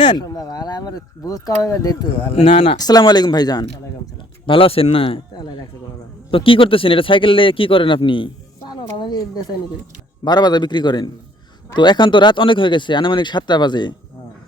নেন না না আসসালামু আলাইকুম ভাইজান। ভালো আছেন না? তো কি করতেছেন? এটা সাইকেলে কি করেন আপনি? বারো বাজে বিক্রি করেন। তো এখন তো রাত অনেক হয়ে গেছে আনুমানিক সাতটা বাজে।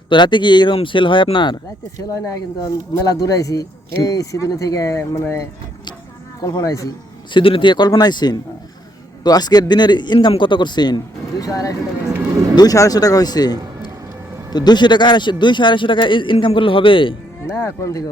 তো রাতে কি এইরকম সেল হয় আপনার? সেল হয় না কিন্তু মেলা দূর আইছি। এই সিদুনি থেকে মানে কল্পনা আইছি। সিধুলি থেকে কল্পনা আইছেন? তো আজকের দিনের ইনকাম কত করছেন? দুইশো আড়াইশো টাকা। হয়েছে তো দুইশো টাকা আড়াইশো দুইশো আড়াইশো টাকা ইনকাম করলে হবে? না কোন থেকে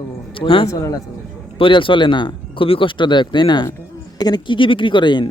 হ্যাঁ? চলে না পরিয়াল চলে না। খুবই কষ্টদায়ক তাই না? এখানে কি কি বিক্রি করেন?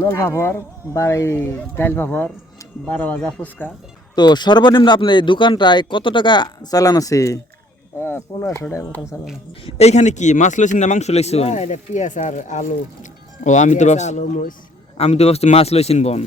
নল পাপড় বাড়ি ডাইল পাপড় বারো ভাজা ফুচকা। তো সর্বনিম্ন আপনার এই দোকানটায় কত টাকা চালান আছে? পনেরোশো টাকা মতন চালানো এইখানে কি মাছ লইছেন না মাংস লইছেন? পেঁয়াজ আর আলু। ও আমি তো আলু আমি তো মাছ লইছেন বন।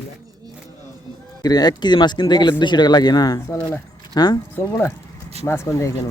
এক কেজি মাছ কিনতে গেলে দুশো টাকা লাগে না? হ্যাঁ? চলবো না। মাছ কোন থেকে কেন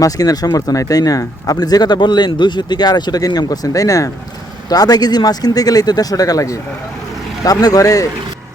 মাছ কেনার সমর্থ নাই তাই না? আপনি যে কথা বললেন দুইশো থেকে আড়াইশো টাকা ইনকাম করছেন তাই না? তো আধা কেজি মাছ কিনতে গেলে তো দেড়শো টাকা লাগে। তো আপনার ঘরে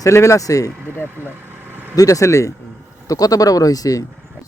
ছেলেবেলা আছে? দুইটা ছেলে? তো কত বড় বড় হয়েছে?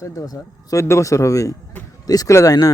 চোদ্দ বছর। চোদ্দ বছর হবে। তো স্কুলে যায় না।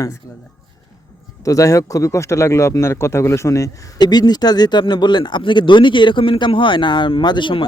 তো যাই হোক খুবই কষ্ট লাগল আপনার কথাগুলো শুনে। এই বিজনেসটা যেহেতু আপনি বললেন আপনাকে দৈনিক এরকম ইনকাম হয় না মাঝে সময়?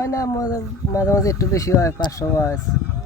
মাঝে মাঝে একটু বেশি হয় পাঁচশো হয়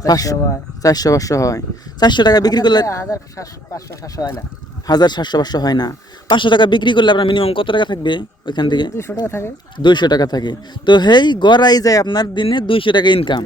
পাঁচশো চারশো পাঁচশো হয়। চারশো টাকা বিক্রি করলে হাজার সাতশো পাঁচশো সাতশো হয় না। হাজার সাতশো পাঁচশো হয় না। পাঁচশো টাকা বিক্রি করলে আপনার মিনিমাম কত টাকা থাকবে ওইখান থেকে? দুইশো টাকা থাকে। দুইশো টাকা থাকে। তো হেই গড়াই যায় আপনার দিনে দুইশো টাকা ইনকাম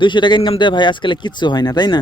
দুইশো টাকা। ইনকাম দেয় ভাই আজকাল কিচ্ছু হয় না তাই না।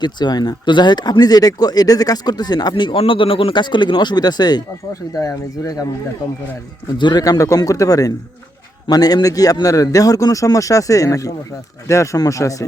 কিচ্ছু হয় না। তো যাই হোক আপনি যে এটা এটা যে কাজ করতেছেন আপনি অন্য ধরনের কোনো কাজ করলে কোনো অসুবিধা আছে? অসুবিধা হয় আমি জোরে কাম কম করে আর জোরের কামটা কম করতে পারেন? মানে এমনি কি আপনার দেহর কোনো সমস্যা আছে নাকি? দেহর সমস্যা আছে।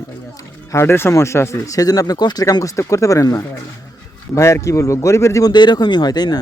হার্টের সমস্যা আছে। সেই জন্য আপনি কষ্টের কাম করতে পারেন না। হয় হ্যাঁ। ভাই আর কি বলব? গরিবের জীবন তো এরকমই হয় তাই না?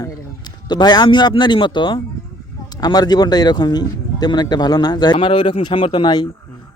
তো ভাই আমিও আপনারই মতো। আমার জীবনটা এরকমই তেমন একটা ভালো না। যাই আমার ওই রকম সামর্থ্য নাই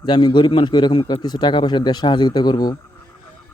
যে আমি গরিব মানুষকে ওইরকম কিছু টাকা পয়সা দিয়ে সহযোগিতা করব।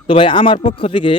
তো ভাই আমার পক্ষ থেকে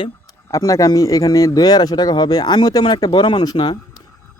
আপনাকে আমি এখানে দুই আড়াইশো টাকা হবে। আমিও তেমন একটা বড় মানুষ না।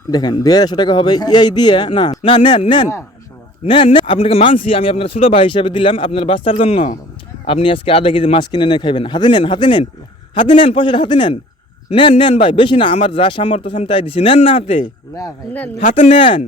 দেখেন দুই আড়াইশো টাকা হবে। এই দিয়ে না না নেন নেন। হ্যাঁ, নেন নেন। আপনাকে মানছি আমি আপনার ছোটো ভাই হিসাবে দিলাম আপনার বাচ্চার জন্য। আপনি আজকে আধা কেজি মাছ কিনে নিয়ে খাইবেন। হাতে নেন হাতে নেন। হাতে নেন পয়সাটা হাতে নেন। নেন নেন ভাই বেশি না। আমার যা সামর্থ্য আমি তাই দিছি। নেন না হাতে। হাতে নেন।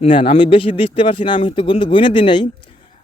নেন আমি বেশি দিতে পারছি না আমি হয়তো কিন্তু গুনে দিই নাই।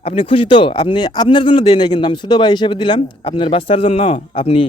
আপনি খুশি তো? আপনি আপনার জন্য দেয় নাই কিন্তু আমি ছোটো ভাই হিসেবে দিলাম। আপনার বাচ্চার জন্য আপনি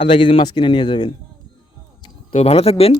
আধা কেজি মাছ কিনে নিয়ে যাবেন। তো ভালো থাকবেন।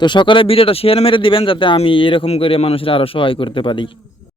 তো সকালে ভিডিওটা শেয়ার মেরে দিবেন যাতে আমি এরকম করে মানুষের আরও সহায় করতে পারি।